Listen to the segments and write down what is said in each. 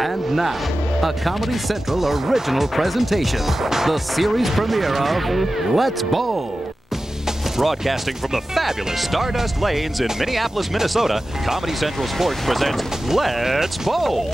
And now, a Comedy Central original presentation. The series premiere of Let's Bowl. Broadcasting from the fabulous Stardust Lanes in Minneapolis, Minnesota, Comedy Central Sports presents Let's Bowl.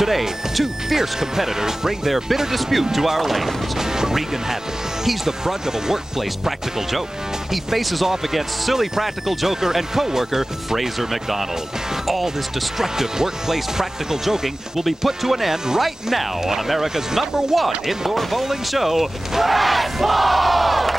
Today, two fierce competitors bring their bitter dispute to our lanes. Regan Hadley, he's the brunt of a workplace practical joke. He faces off against silly practical joker and co-worker Fraser McDonald. All this destructive workplace practical joking will be put to an end right now on America's number one indoor bowling show, Let's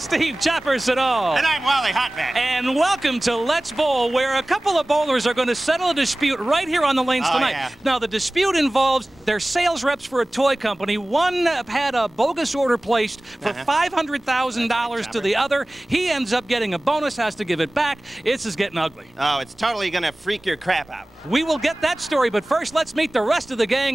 Steve Chopper Sedahl. And I'm Wally Hotman. And welcome to Let's Bowl, where a couple of bowlers are going to settle a dispute right here on the lanes oh, tonight. Yeah. Now, the dispute involves their sales reps for a toy company. One had a bogus order placed for uh-huh. $500,000 to the other. He ends up getting a bonus, has to give it back. This is getting ugly. Oh, it's totally going to freak your crap out. We will get that story, but first, let's meet the rest of the gang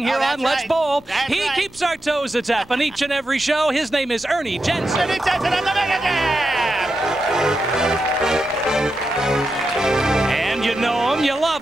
here oh, on Let's Bowl. That's he right. keeps our toes a tap on each and every show. His name is Ernie Jensen. Ernie Jensen on the Mega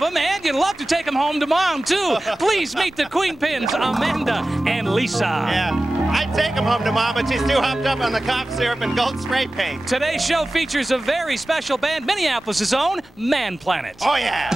him, and you'd love to take them home to mom, too. Please meet the Queen Pins, Amanda and Lisa. Yeah, I'd take them home to mom, but she's too hopped up on the cough syrup and gold spray paint. Today's show features a very special band, Minneapolis' own Man Planet. Oh, yeah.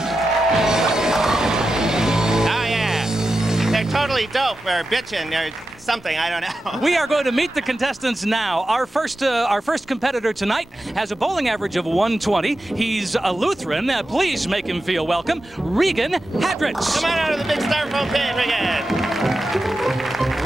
Oh, yeah. They're totally dope, or bitching, or something. I don't know. we are going to meet the contestants now. Our first, uh, our first competitor tonight has a bowling average of 120. He's a Lutheran. Uh, please make him feel welcome. Regan Hadrich. Come on out of the big styrofoam pit, Regan.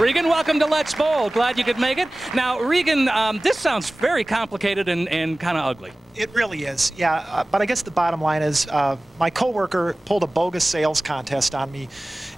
Regan, welcome to Let's Bowl. Glad you could make it. Now, Regan, um, this sounds very complicated and, and kind of ugly. It really is, yeah. Uh, but I guess the bottom line is uh, my coworker pulled a bogus sales contest on me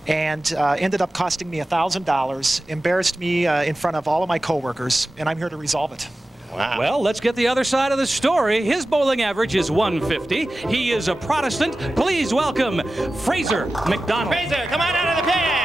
and uh, ended up costing me $1,000, embarrassed me uh, in front of all of my coworkers, and I'm here to resolve it. Wow. Well, let's get the other side of the story. His bowling average is 150. He is a Protestant. Please welcome Fraser McDonald. Fraser, come on out of the pen!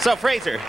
So, Fraser,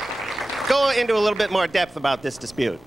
go into a little bit more depth about this dispute.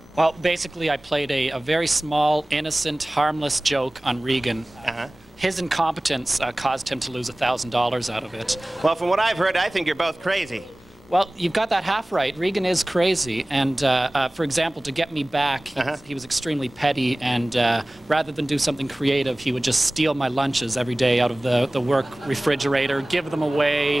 Well, basically, I played a, a very small, innocent, harmless joke on Regan. Uh-huh his incompetence uh, caused him to lose $1,000 out of it. Well, from what I've heard, I think you're both crazy. Well, you've got that half right. Regan is crazy. And, uh, uh, for example, to get me back, he, uh-huh. he was extremely petty. And uh, rather than do something creative, he would just steal my lunches every day out of the, the work refrigerator, give them away.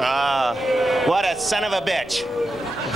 Ah, what a son of a bitch.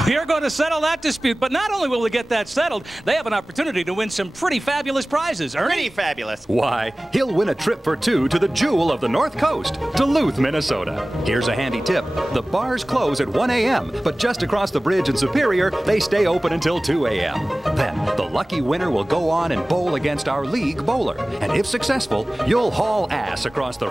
We are going to settle that dispute, but not only will we get that settled, they have an opportunity to win some pretty fabulous prizes. Ernie? Pretty fabulous. Why, he'll win a trip for two to the jewel of the North Coast, Duluth, Minnesota. Here's a handy tip. The bars close at 1 a.m., but just across the bridge in Superior, they stay open until 2 a.m. Then, the lucky winner will go on and bowl against our league bowler. And if successful, you'll haul ass across the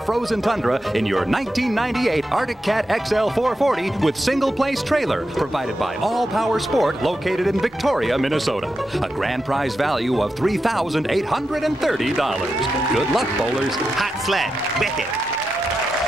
frozen tundra in your 1998 Arctic Cat XL 440 with single place trailer provided by by All Power Sport located in Victoria, Minnesota. A grand prize value of $3,830. Good luck, bowlers. Hot sled. Wicked.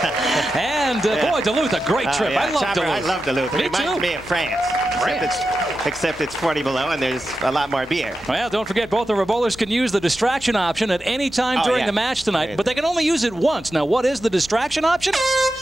and uh, yeah. boy, Duluth, a great trip. Uh, yeah. I love Chopper, Duluth. I love Duluth. It me reminds too. me of France. Except it's, except it's 40 below and there's a lot more beer. Well, don't forget, both of our bowlers can use the distraction option at any time oh, during yeah. the match tonight, but they can only use it once. Now, what is the distraction option?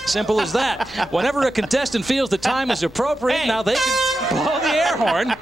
Simple as that. Whenever a contestant feels the time is appropriate, hey. now they can blow the air horn.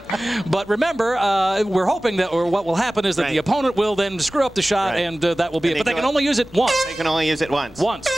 But remember, uh, we're hoping that, or what will happen is that right. the opponent will then screw up the shot, right. and uh, that will be and it. But they can only use it once. They can only use it once. Once.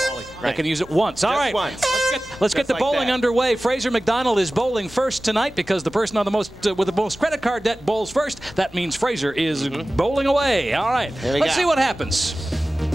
Right. They can use it once. All Just right. Once. Let's get, get the like bowling that. underway. Fraser McDonald is bowling first tonight because the person on the most uh, with the most credit card debt bowls first. That means Fraser is Mm-hmm. bowling away. All right. Let's go. see what happens.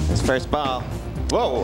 His first ball. Whoa.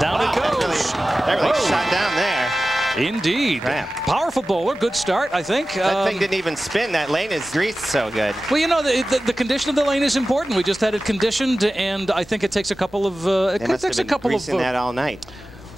Down wow, it goes. That really, that really shot down there. Indeed. Powerful bowler. Good start, I think. That Um, thing didn't even spin. That lane is greased so good. well, you know, the, the, the condition of the lane is important. We just had it conditioned, and I think it takes a couple of. Uh, it They must have takes a couple of. greasing uh, that all night.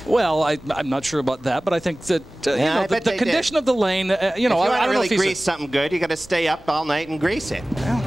Well, I, I'm not sure about that, but I think that uh, you know the, the condition did. of the lane. Uh, you know, if you I, I to don't know really if he's a- grease something good, you got to stay up all night and grease it.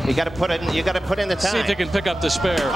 You got to put it. You got to put in the time. see if you can pick up the spare.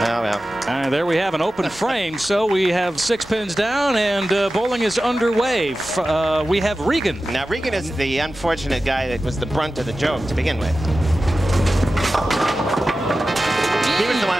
Oh well. Uh, there we have an open frame. So we have six pins down, and uh, bowling is underway. F- uh, we have Regan. Now, Regan is the unfortunate guy that was the brunt of the joke to begin with.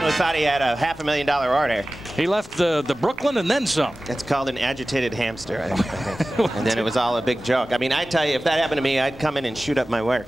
He was the one who thought he had a half a million dollar order. He left the, the Brooklyn and then some. It's called an agitated hamster, I, I think. and then it was all a big joke. I mean, I tell you, if that happened to me, I'd come in and shoot up my work.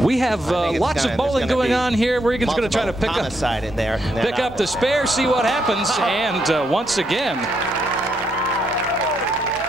We have uh, lots gonna- of bowling be on here. Regan's going to try to pick up in there. pick up the spare, see what happens, and uh, once again,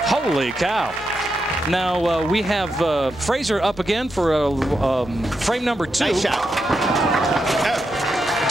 holy cow! Now uh, we have uh, Fraser up again for uh, um, frame number two, Nice shot.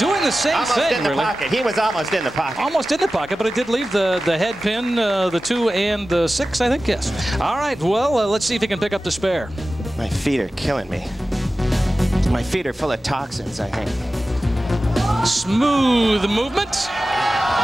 Doing the same Almost thing. in the really. pocket. He was almost in the pocket. Almost in the pocket, but it did leave the, the head pin, uh, the two and the six, I think, yes. All right, well, uh, let's see if he can pick up the spare. My feet are killing me. My feet are full of toxins, I think. Smooth movement.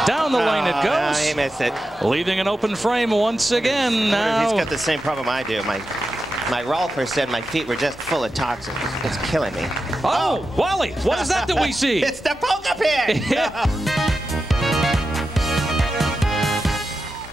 Down the lane it Oh, no, he goes, missed it. leaving an open frame once again. Now. He's got the same problem I do. My my rolfer said my feet were just full of toxins. It's killing me. oh, Wally, what is that that we see? It's the poker pin!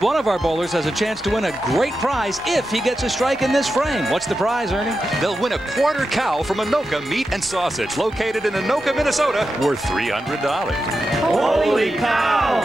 One of our bowlers has a chance to win a great prize if he gets a strike in this frame. What's the prize, Ernie? They'll win a quarter cow from Anoka Meat and Sausage, located in Anoka, Minnesota, worth $300. Holy cow!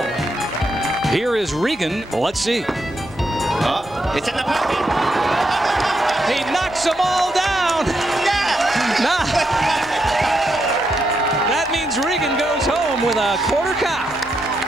Here is Regan. Let's see. It's in the pocket. Knocks them all down. Yeah! Nah. That means Regan goes home with a quarter cow.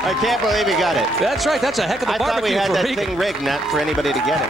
I can't believe he got it. That's right. That's a heck of a I thought we barbecue had for that Regan. thing rigged, not for anybody to get it.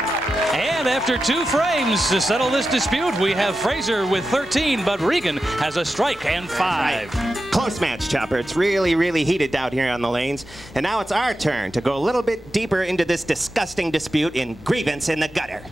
And after two frames to settle this dispute, we have Fraser with 13, but Regan has a strike and five. Close match, Chopper. It's really, really heated out here on the lanes. And now it's our turn to go a little bit deeper into this disgusting dispute in Grievance in the Gutter.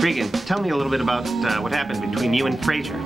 Regan, tell me a little bit about uh, what happened between you and Fraser.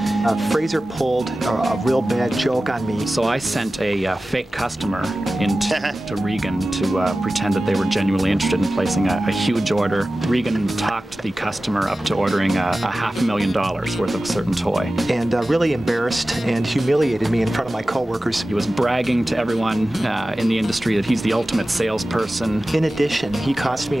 Uh, Fraser pulled a, a real bad joke on me. So I sent a uh, fake customer into to Regan to uh, pretend that they were genuinely interested in placing a, a huge order. Regan talked the customer up to ordering a, a half a million dollars worth of a certain toy. and uh, really embarrassed and humiliated me in front of my coworkers. He was bragging to everyone uh, in the industry that he's the ultimate salesperson. In addition, he cost me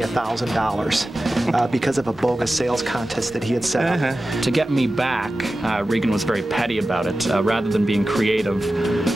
$1,000 uh, because of a bogus sales contest that he had set up. To get me back, uh, Regan was very petty about it. Uh, rather than being creative,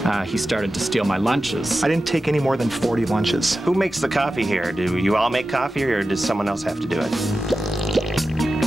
uh, he started to steal my lunches. I didn't take any more than 40 lunches. Who makes the coffee here? Do you all make coffee or does someone else have to do it?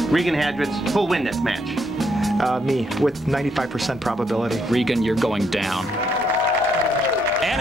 Regan Hadrits, who'll win this match? Uh, me, with 95% probability. Regan, you're going down.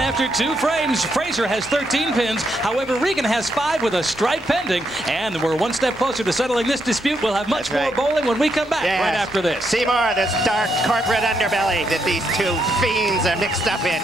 And after two frames, Fraser has 13 pins. However, Regan has five with a strike pending. And we're one step closer to settling this dispute. We'll have much That's right. more bowling when we come back Yes. right after this. See more of this dark corporate underbelly that these two fiends are mixed up in.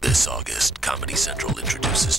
This August, Comedy Central introduces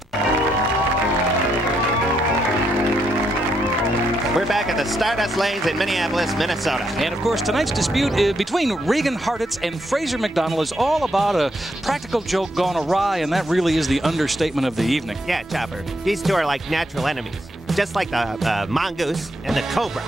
the Stardust Lanes in Minneapolis, Minnesota. And of course, tonight's dispute uh, between Regan Harditz and Fraser McDonald is all about a practical joke gone awry, and that really is the understatement of the evening. Yeah, Chopper. These two are like natural enemies, just like the uh, mongoose and the cobra.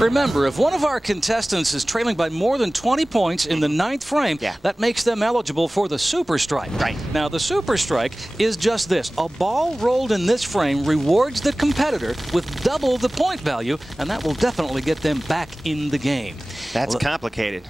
Remember, if one of our contestants is trailing by more than 20 points in the ninth frame, Yeah. that makes them eligible for the Super Strike. Right. Now, the Super Strike is just this a ball rolled in this frame rewards the competitor with double the point value, and that will definitely get them back in the game. That's complicated.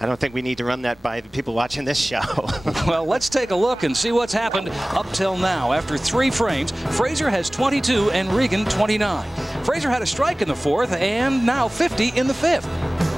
I don't think we need to run that by the people watching this show. Well, let's take a look and see what's happened up till now. After three frames, Fraser has 22 and Regan 29. Fraser had a strike in the fourth and now 50 in the fifth.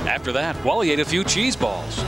After that, Wally ate a few cheese balls.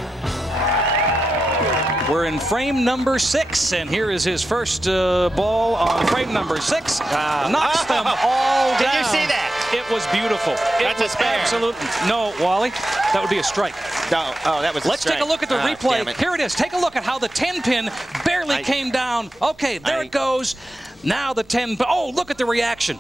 We're in frame number six, and here is his first uh, ball on frame number six. Knocks them all down. Did you see that? It was beautiful. It That's a was spare. absolutely no, Wally. That would be a strike. no, oh, that was. Let's take a look at the Ah, replay. Here it is. Take a look at how the 10 pin barely I- came down. Okay, there I- it goes. Now the 10. Oh, look at the reaction.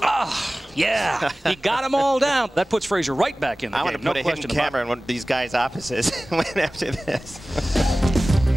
Ah, yeah. he got them all down. That puts Fraser right back in the I game. want to no put a hidden question about camera in one of these guys' offices when after this.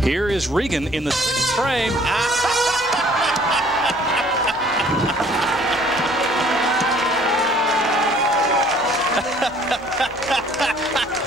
Here is Regan in the sixth frame.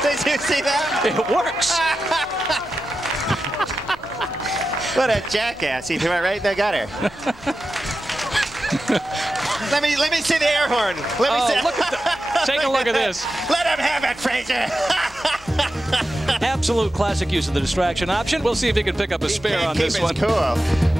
Did you see that? It works. What a jackass! He threw it right in the gutter. Let me let me see the air horn. Let me Oh, see. look at the, take a look at this. Let him have it, Fraser. Absolute classic use of the distraction option. We'll see if he can pick up a spare Can't on keep this his one. Cool.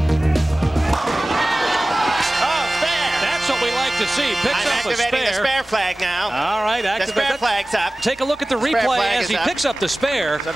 See. Picks I'm up a activating the spare. spare flag now. All right, the spare flag's up. Take a look at the Spare replay as he up. picks up the spare. So.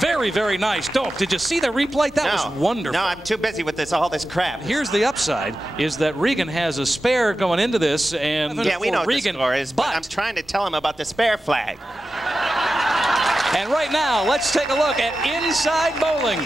Very, very nice. Don't. Did you see the replay? That No. was wonderful. No, I'm too busy with this all this crap. Here's the upside: is that Regan has a spare going into this, and yeah, we know Regan, the score is, but, but I'm trying to tell him about the spare flag. and right now, let's take a look at inside bowling.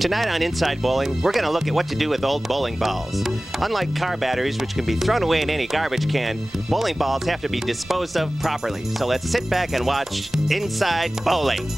Tonight on Inside Bowling, we're going to look at what to do with old bowling balls. Unlike car batteries, which can be thrown away in any garbage can, bowling balls have to be disposed of properly. So let's sit back and watch Inside Bowling.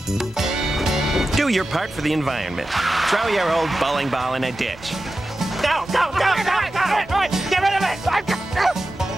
Do your part for the environment. Throw your old bowling ball in a ditch. Go, go, go, go, go! go! Get rid of it!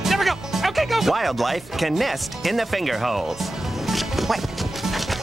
There we go. Okay, go. Wildlife can nest in the finger holes. Wait.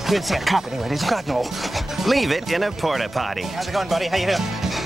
You didn't see a cop anyway, did you? God, no. Leave it in a porta potty. How's it going, buddy? How you doing?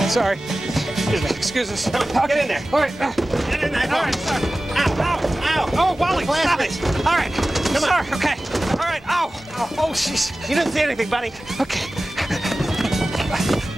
Sorry. Excuse me. Excuse us. Get in there. All right. Get in there. All right. Sorry. Ow, ow, ow. Oh, Wally, Flash stop it. All right. Come on. Sorry. Okay. All right. Ow. Ow. Oh, jeez. You didn't see anything, buddy. Okay.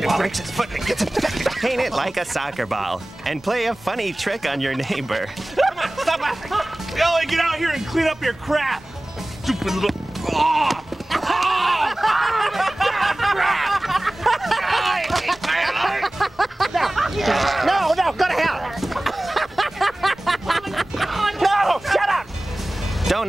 It breaks his foot and gets infected. Paint it like a soccer ball and play a funny trick on your neighbor. Come on, stop it! Ellie, get out here and clean up your crap! Stupid little. Oh!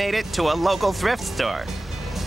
Donate it to a local thrift store.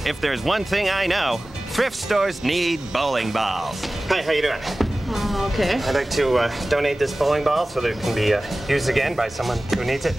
If there's one thing I know, thrift stores need bowling balls. Hi, how you doing? Oh, okay. I'd like to uh, donate this bowling ball so that it can be uh, used again by someone who needs it.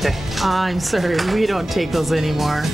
Okay. I'm sorry, we don't take those anymore.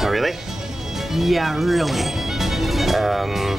Oh, really? Yeah, really. Um.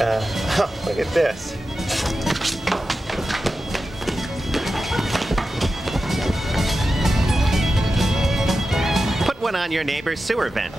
Uh, oh, look at this. One on your neighbor's sewer vent.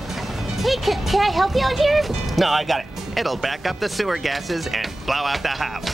Hey, can, can I help you out here? No, I got it. It'll back up the sewer gases and blow out the house.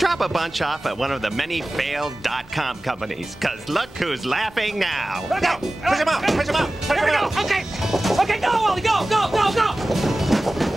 Drop a bunch off at one of the many failed dot-com companies, because look who's laughing now. Go! Push him out! Push him out! Push him out! Okay. Okay, go, Wally. Go, go, go, go.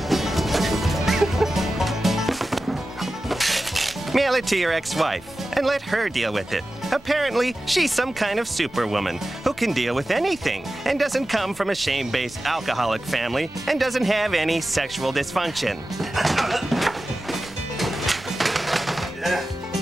Mail it to your ex-wife and let her deal with it. Apparently, she's some kind of superwoman who can deal with anything and doesn't come from a shame-based alcoholic family and doesn't have any sexual dysfunction.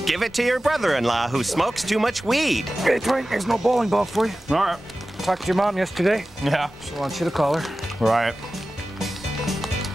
Give it to your brother-in-law who smokes too much weed. Hey, Dwayne, there's no bowling ball for you. All right. Talked to your mom yesterday. Yeah. She wants you to call her. Right.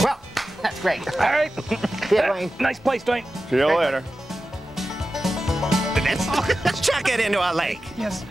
Well, that's great. All right. Yeah, Dwayne. nice place, Dwayne. See you later. Let's chuck it into a lake. Yes.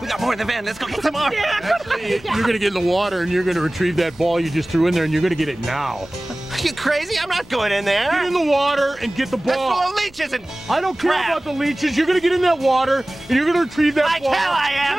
We got more in the van. Let's go get some more. Actually, you're gonna get in the water and you're gonna retrieve that ball you just threw in there, and you're gonna get it now. Are you crazy? I'm not going in there. Get in the water and get the ball. That's full ball. of leeches and I don't care crap. about the leeches. You're gonna get in that water and you're gonna retrieve that like ball. hell I am.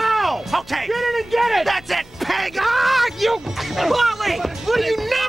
No. Okay. Get in and get it. That's it, pig. Ah, you. Wally, what are you nuts?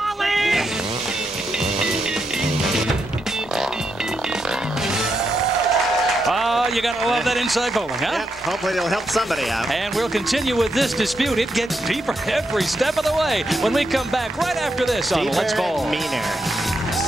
That inside bowling, huh? Hopefully it'll help somebody out. And we'll continue with this dispute. It gets deeper every step of the way when we come back right after this on Let's Bowl. Meaner.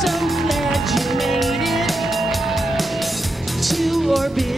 So glad you made it to orbit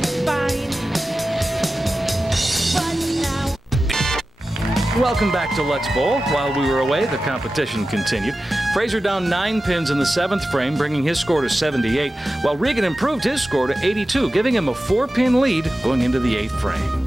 Welcome back to Let's Bowl. While we were away, the competition continued. Fraser down nine pins in the seventh frame, bringing his score to 78, while Regan improved his score to 82, giving him a four-pin lead going into the eighth frame.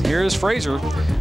Here's Fraser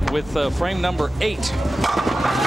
with uh, frame number eight.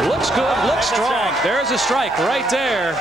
Looks good, looks strong. There's a strike right there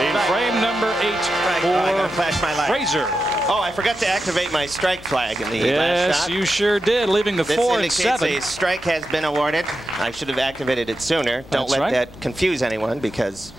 in frame number eight oh, for flash my light. Fraser. Oh, I forgot to activate my strike flag in the last Yes, you sure did, leaving the This four and seven. a strike has been awarded. I should have activated it sooner. Don't That's let right. that confuse anyone because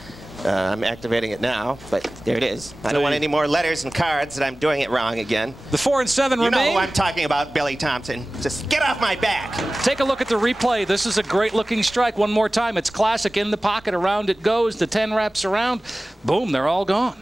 Uh, I'm activating it now, but there it is. I don't want any more letters and cards that I'm doing it wrong again. The four and seven you remain. know who I'm talking about, Billy Thompson. Just get off my back. Take a look at the replay. This is a great looking strike. One more time. It's classic in the pocket. Around it goes. The 10 wraps around. Boom, they're all gone.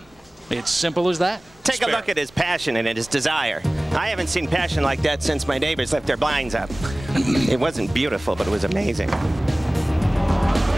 It's simple as that. Take a look at his passion and at his desire. I haven't seen passion like that since my neighbors left their blinds up. it wasn't beautiful, but it was amazing.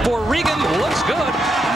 For Regan, looks good.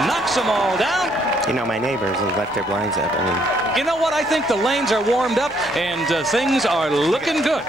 Knocks them all down. You know, my neighbors have left their blinds up. I mean, You know what? I think the lanes are warmed up and uh, things are looking good.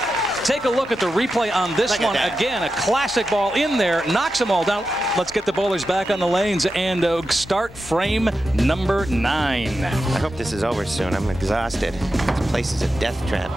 Take a look at the replay on this Look one. Again, a classic ball in there, knocks them all down. Let's get the bowlers back on the lanes and uh, start frame number nine. I hope this is over soon. I'm exhausted. This place is a death trap.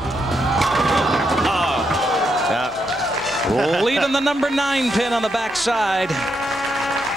Oh. Leaving the number nine pin on the backside.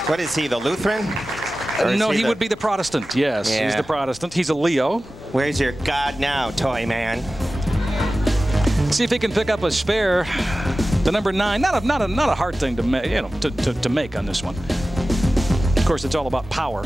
What is he, the Lutheran? No, he the- would be the Protestant. Yes, he's the Protestant. He's a Leo. Where's your God now, toy man? See if he can pick up a spare. The number nine, not a not a not a hard thing to make, you know, to, to, to make on this one. Of course, it's all about power.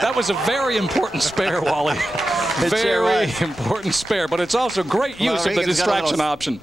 That was a very important spare, Wally. Very was. important spare, but it's also great Well, use of the Regan's got a distraction option.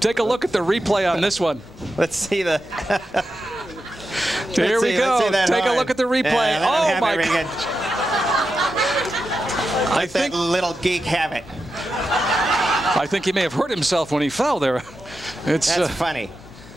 Take a look at the replay on this one. Let's see the. Here we go. let's see that Take a look at the replay. Yeah, oh my God. Let that little geek have it. I think he may have hurt himself when he fell there. It's. That's uh, funny.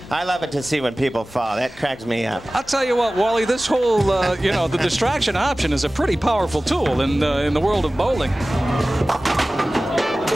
I love it to see when people fall. That cracks me up. I'll tell you what, Wally. This whole, uh, you know, the distraction option is a pretty powerful tool in uh, in the world of bowling.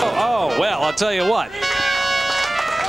Oh, oh, well, I'll tell you what.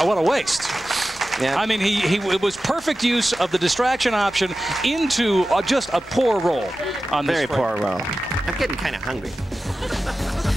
Oh, what a waste. Yeah. I mean, he, he it was perfect use of the distraction option into uh, just a poor roll on this Very poor roll. I'm getting kind of hungry.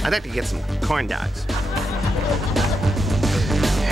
I'd like to get some corn dogs.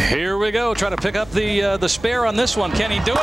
Here we go. Try to pick up the uh, the spare on this one. Can he do it?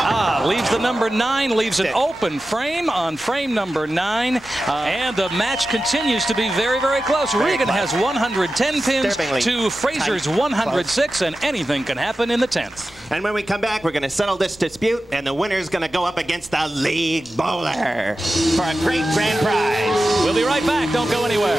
Ah, leaves the number nine, leaves an open frame on frame number nine, Uh, and the match continues to be very, very close. Regan has 110 pins to Fraser's tight. 106, and anything can happen in the 10th. And when we come back, we're going to settle this dispute, and the winner's going to go up against the league bowler for a great grand prize. We'll be right back. Don't go anywhere.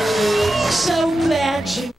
So glad you.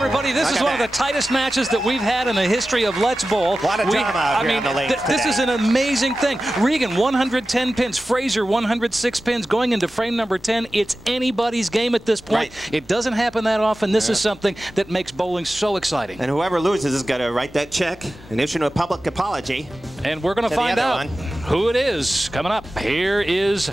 Everybody. This is one of the tightest matches that we've had in the history of Let's Bowl. A lot of drama out I here mean, on the lanes th- this is an amazing thing. Regan, 110 pins. Fraser, 106 pins. Going into frame number 10, it's anybody's game at this point. Right. It doesn't happen that often. This is something that makes bowling so exciting. And whoever loses is going to write that check and issue a public apology. And we're going To find out one. who it is coming up. Here is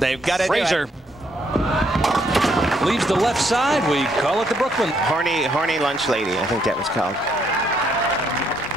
They've got Fraser. Leaves the left side. We call it the Brooklyn. Horny, horny lunch lady, I think that was called.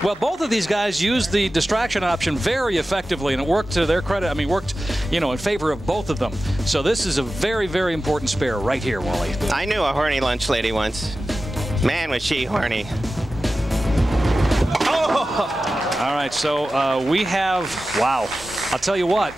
Well, both of these guys used the distraction option very effectively, and it worked to their credit. I mean, worked, you know, in favor of both of them. So this is a very, very important spare right here, Wally. I knew a horny lunch lady once. Man, was she horny. Oh! All right, so uh, we have. Wow, I'll tell you what.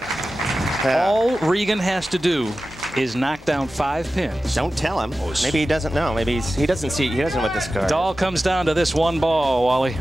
All Regan has to do is knocked down five pins. Don't tell him. Maybe he doesn't know. Maybe he's, he doesn't see. He doesn't know what this card. It all comes down to this one ball, Wally.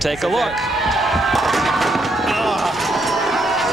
Take a look.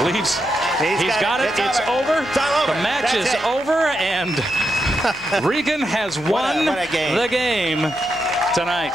Leaves. He's he's got got it. it. It's It's over. over. It's over. The match That's is it. over, and Regan has What a- won what a game. the game tonight.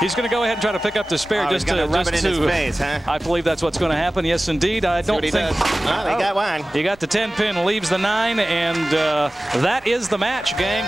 He's going to go ahead and try to pick up the spare Oh, just to gonna rub just it in to. his face, huh? I believe that's what's going to happen. Yes, indeed. I See don't what he think. does. Well, they got one. He got the 10 pin, leaves the 9, and uh, that is the match, gang.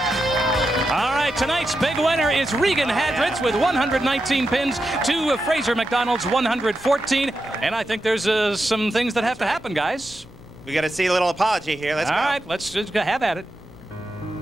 All right, tonight's big winner is Regan Hadritz with 119 pins to Fraser McDonald's 114. And I think there's uh, some things that have to happen, guys. We got to see a little apology here. Let's All go. right, let's just have at it.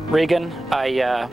Regan, I uh,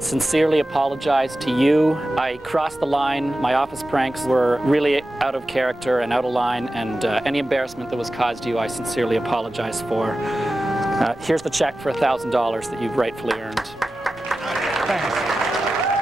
sincerely apologize to you. I crossed the line. My office pranks were really out of character and out of line, and uh, any embarrassment that was caused to you, I sincerely apologize for. Uh, here's the check for $1,000 that you've rightfully earned.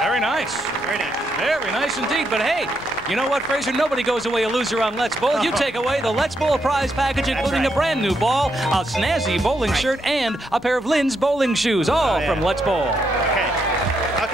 Very nice. Very nice. Very nice indeed. But hey, You know what, Fraser? Nobody goes away a loser on Let's Bowl. You take away the Let's Bowl prize package, including right. a brand new ball, a snazzy bowling shirt, and a pair of Lynn's bowling shoes, all Oh, yeah. from Let's Bowl.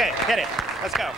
Okay. Okay, hit it. Let's go.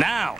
Now,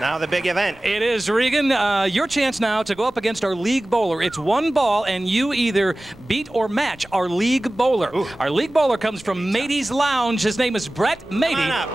Now the big event. It is, Regan. Uh, your chance now to go up against our league bowler. It's one ball, and you either beat or match our league bowler. Our league bowler comes from Matey's Lounge. His name is Brett Matey. Come on up.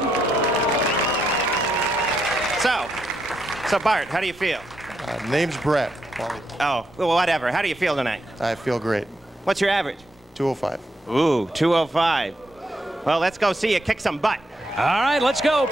So, so Bart, how do you feel? Uh, name's Brett. Oh, well, whatever. How do you feel tonight? I feel great. What's your average? 205. Ooh, 205. Well, let's go see you kick some butt. All right, let's go.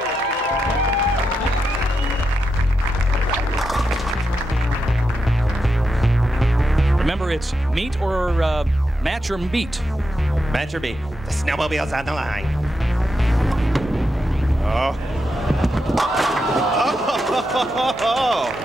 Remember, it's meet or uh, match or beat. Match or beat. The snowmobile's on the line. Oh. Oh.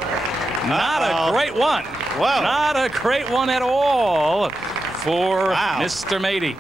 Not a great one. Whoa. Not a great one at all for Wow. Mr. Matey.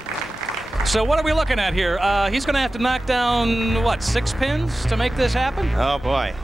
So what are we looking at here? Uh, he's going to have to knock down, what, six pins to make this happen? Oh, boy.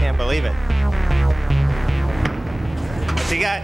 Can't believe it. What's he got?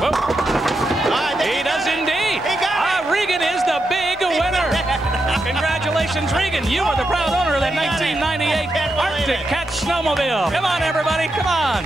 Whoa. Ah, He does it. indeed. He got Ah, Regan is the big winner. Congratulations, Regan. You are the proud owner of that He got it. 1998 I can't believe Arctic. Cat snowmobile. Come on, everybody. Come on.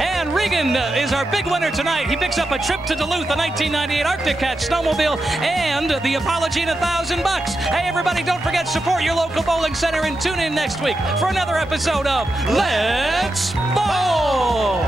And Regan uh, is our big winner tonight. He picks up a trip to Duluth, a 1998 Arctic Cat snowmobile, and the apology and a thousand bucks. Hey, everybody, don't forget support your local bowling center and tune in next week for another episode of Let's Bowl.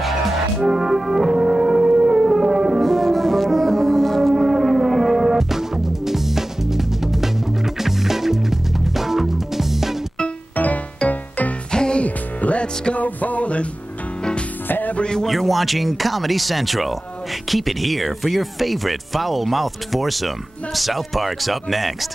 You're watching Comedy Central. Keep it here for your favorite foul mouthed foursome. South Park's up next.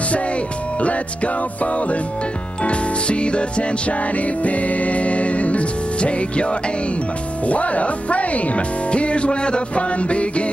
Say, let's go bowling. See the ten shiny pins. Take your aim. What a frame! Here's where the fun begins.